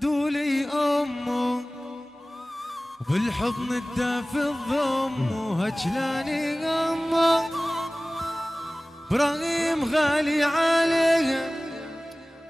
ولدولي أمه بالحضن الدافي الضم وهجلاني أمه إبراهيم غالي عليه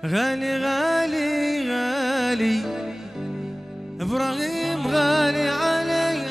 غالي غالي غالي. إبراهيم غالي عليه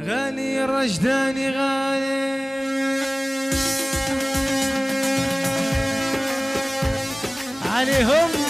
غالي رجداني غالي. عليهم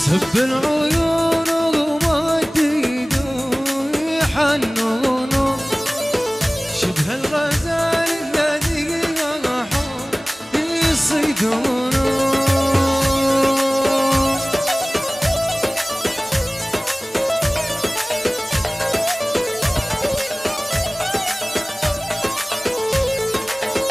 سب العيون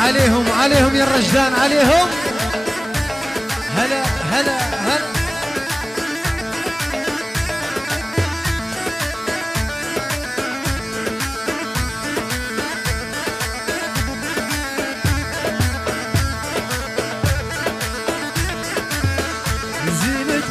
عليهم عليهم يا الرجلان عليهم. هلا هلا هلا.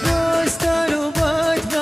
بوستان وبتفرج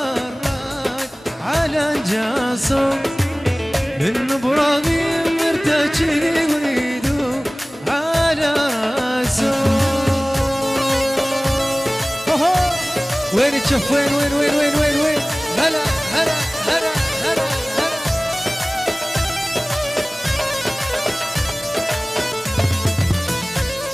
على وين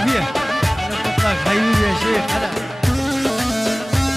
عافية عافية هلا بطلق حبيبي يا شيخ هلا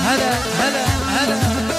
هلا هلا هلا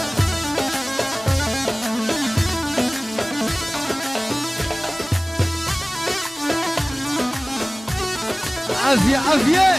عافية عافية.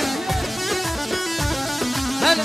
هلا.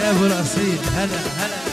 يا أبو الأصيل هلا هلا.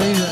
طيبه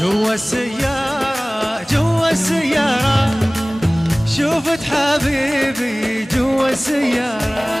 جوا السيارة جوا السيارة شوفت حبيبي جوا السيارة.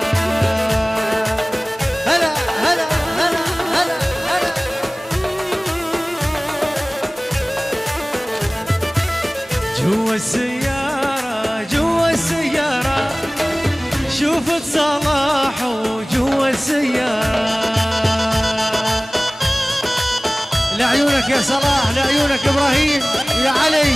لعيونك يا صلاح لعيونك إبراهيم يا علي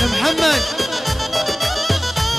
يا محمد.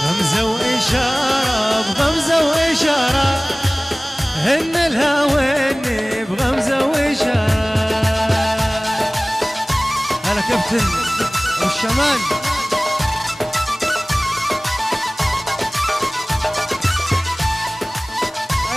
غمزة وإشارة بغمزة وإشارة. هن الهواني بغمزة وإشارة. هلا كابتن والشمال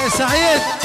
يا سعيد.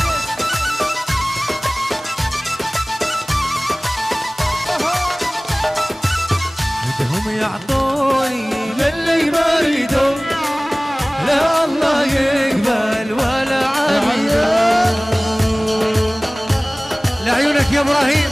إبراهيم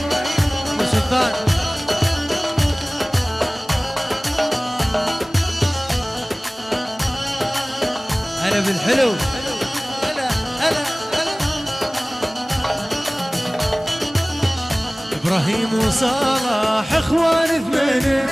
وسلطان هلا بالحلو. هلا هلا هلا. إبراهيم وصلاح إخوان اثنين.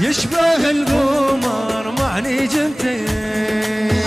يشبه القمر مع نجمتين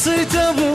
aceitamos.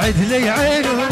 يسعد لي عينه.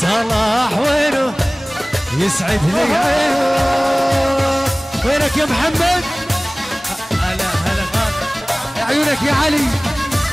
صلاح وينه؟ يسعد لي عينه. وينك يا محمد؟ هلا هلا. يا عيونك يا علي.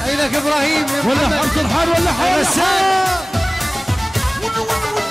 عيونك إبراهيم يا ولا محمد. حرص الحال ولا حال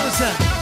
غسان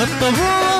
But the world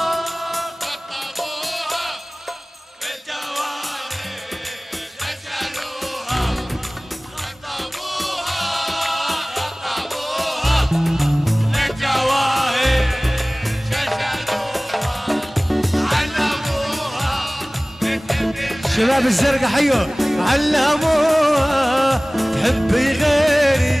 شباب الزرقاء حيوا علموها تحبي غيري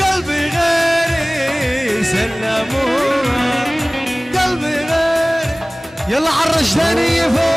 قلبي غيري. سلموها. قلبي غيري. يلا عالرشدانية فوق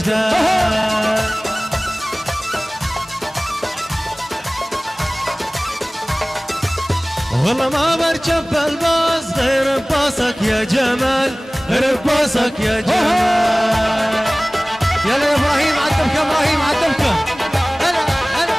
الرشدان والله ما بركب الباص غير باصك يا جمال رباصك يا جمال. يلا يا إبراهيم عدمك يا إبراهيم عدمك. هلا هلا.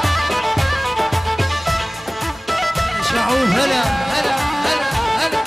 شعوب هلا هلا هلا هلا.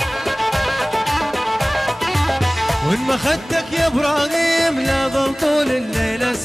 وإن ما خدك يا إبراهيم لا ظل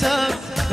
طول الليل سهر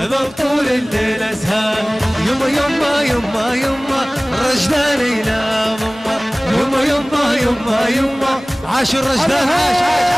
ظل طول الليل سهر يما يما يما يما رجداني لا ضمه يما يما يما يما عاش الرجدان عاش عاش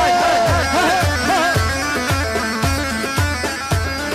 عاش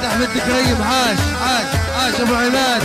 أحمد كريم عاش عاش عاش أبو عماد.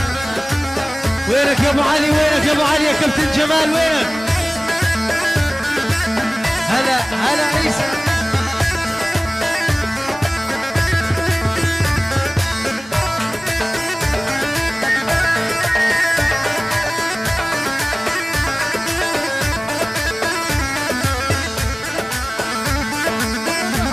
وينك يا أبو علي؟ وينك يا أبو علي يا كابتن جمال؟ وينك؟ هلا هلا عيسى.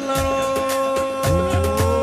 يلا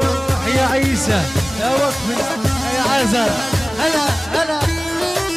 روح يا عيسى يا وقف يا عزر هلا هلا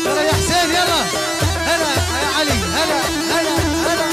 يلا يا حسين يلا. هلا يا علي هلا هلا هلا.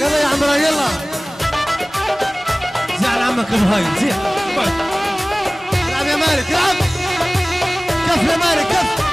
يلا يا عمران يلا. زعل عمك ابو هاي. زين. كف يا مالك كف كف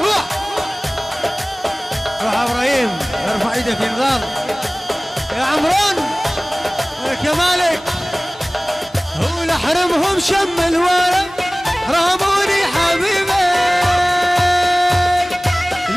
روح روح إبراهيم ارفع إيدك يا نضال يا عمران يا مالك هو لحرمهم شم الورق راموني حبيبي.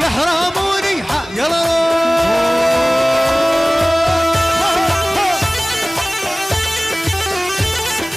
يحرموني ح... يلا.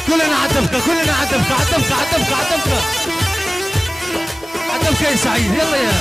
كلنا عدمك كلنا عدمك عدمك عدمك عدمك يا سعيد. يلا يا.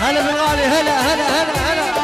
هلا بالغالي هلا هلا هلا هلا.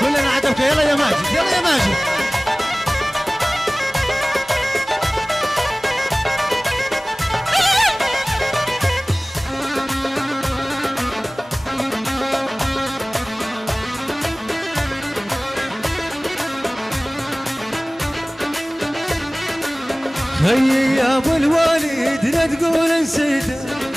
كلنا عدمك. يلا يا ماجد يلا يا ماجد.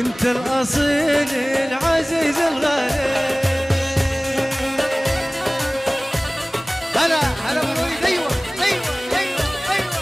وانت الاصيل العزيز الغالي. هلا هلا ابو الوليد أيوه أيوه أيوه أيوه.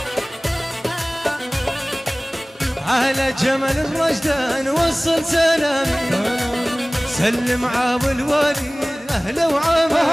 على جمل الرشدان وصل سلامي سلم عاب الوالد اهله وعمه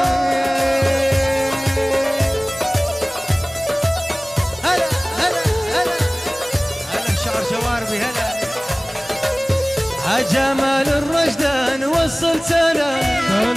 جمال الرجدان وصل سلام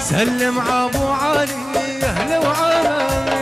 سلم عبو علي أهلا وعمامي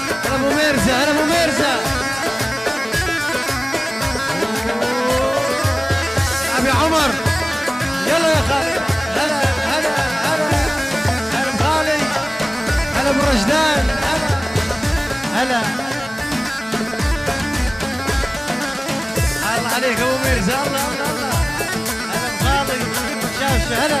هلا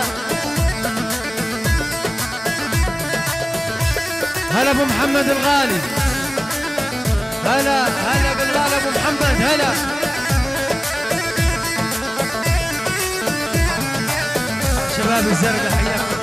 هلا أبو محمد الغالي. هلا هلا بالغالي أبو محمد هلا. شباب الزرقاء حياكم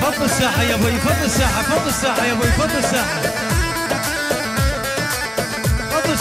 فض الساحة يا أبوي فض الساحة فض الساحة يا أبوي فض الساحة.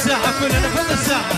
كلنا فض الساحة.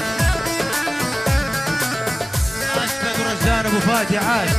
عاش بدر رجلان ابو فادي عاش.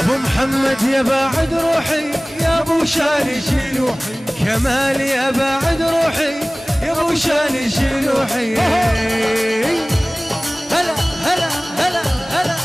أبو محمد يا باعد روحي. يا أبو شالي شيلوحي كمال يا باعد روحي. يا أبو شالي شيلوحي هلا هلا هلا هلا هلا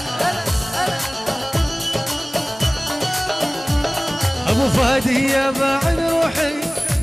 أبو فادي يا باعد روحي.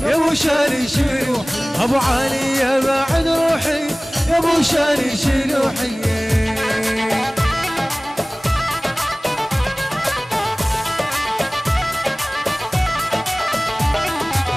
يا أبو شالي شيلوحي أبو علي يا باعد روحي يا أبو شالي شيلوحي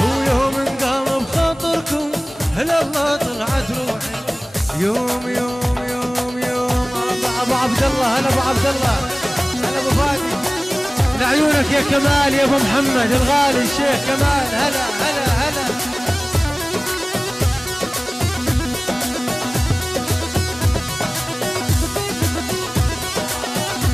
هو يوم قام بخاطركم هلا الله طلعت روحي. يوم يوم يوم يوم. أبو عبد الله هلا أبو عبد الله. هلا أبو فادي. لعيونك يا كمال يا أبو محمد الغالي الشيخ كمال. هلا هلا.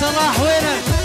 صلاح وينك؟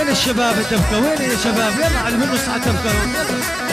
وين الشباب الدبكه وين يا شباب؟ يلا على النص على يلا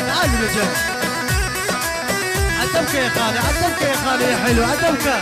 تعالوا لجنب على الدبكه يا خالي الدبكه يا خالي يا حلو الدبكه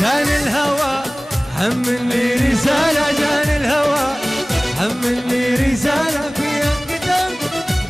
جاني الهوى حملني رسالة جاني الهوى حملني رسالة فيها كتاب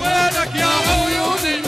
وينك يا عيوني؟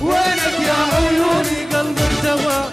وينك يا عيوني؟ قلب ارتوى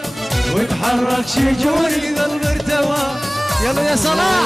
وتحرك شجوني قلب ارتوى يلا يا صلاح.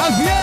عافية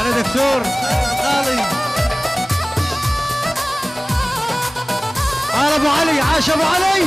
أنا دكتور. غالي. قال أبو علي عاش أبو علي.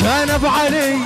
كان أبو علي.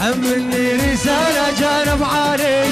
حملني رسالة كان أبو علي.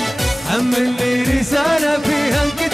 حملني رسالة فيها الكتاب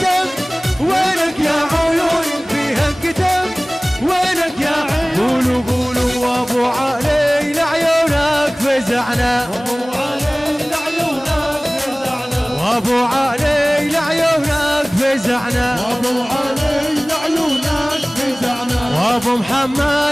وابو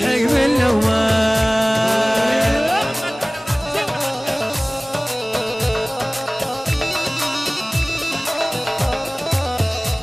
الحي من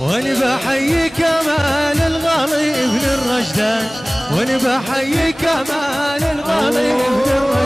وأنا بحيي كمال الغالي ابن الرشدان. وأنا بحيي كمال الغالي ابن الرشدان.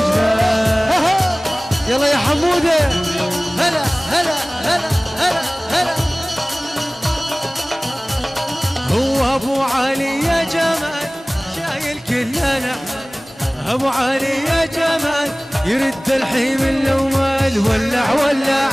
أبو علي يا جمال يرد الحين من لومال ولع ولع.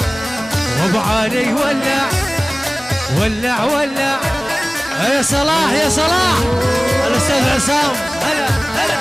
وابو علي ولع ولع ولع. يا صلاح يا صلاح. الأستاذ عصام هلا هلا.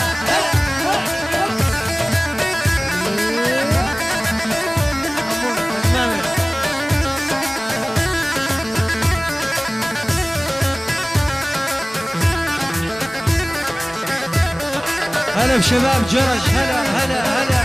هلا بشباب جرش هلا هلا هلا.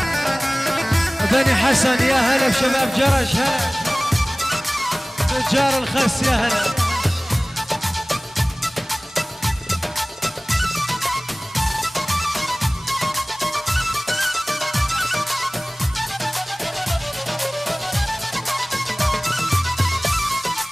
بني حسن يا هلا بشباب جرش هلا. تجار الخس يا هلا.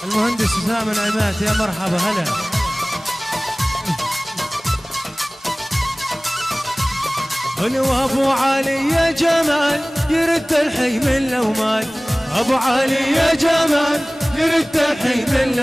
المهندس اسامه العمات يا مرحبا هلا. هلا وابو علي يا جمال يرد الحي من لومان أبو علي يا جمال يرد الحي من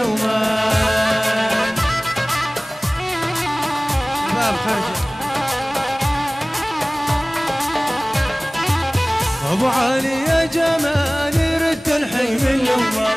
شباب خرجه أبو علي يا جمال يرد الحي من لومان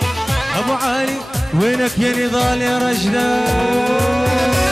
أبو علي وينك يا نضال يا رجلان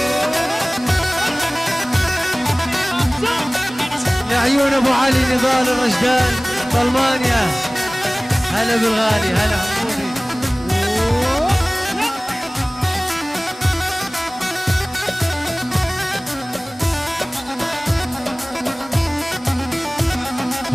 عيون أبو علي نضال الرشدان طلمانيا هلا بالغالي هلا.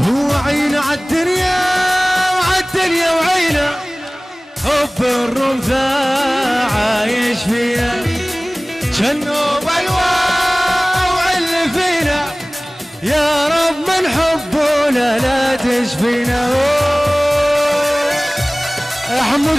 هو عينه عالدنيا وعالدنيا وعينه. حب الرمثة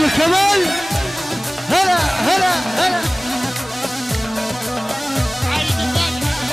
الكمال. هلا هلا هلا.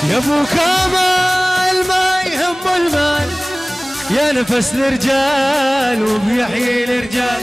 يا أبو كمال ما يهم المال. يا نفس الرجال وبيحيي الرجال.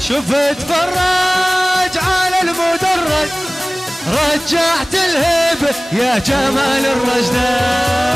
شفت فراج على المدرج. رجعت الهيبة يا جمال الرجدان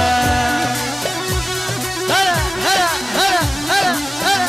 هلا هلا هلا هلا هلا.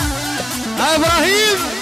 أبراهيم.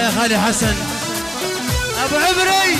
يا خالي حسن. أبو عبري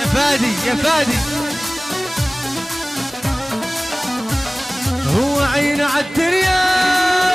يا فادي يا فادي. هو عينه عالدنيا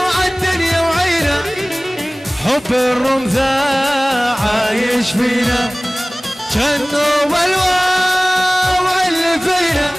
وعالدنيا وعينه. حب الرمثة عايش فينا. جنوا والواو اللي فينا.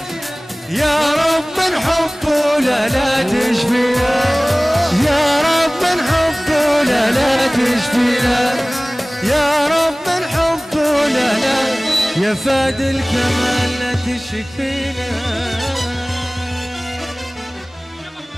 يا رب من حبه لا لا تشفينا. يا رب من حبه لا لا تشفينا. يا فاد الكمال لا تشفينا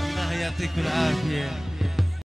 الله يعطيكم العافية.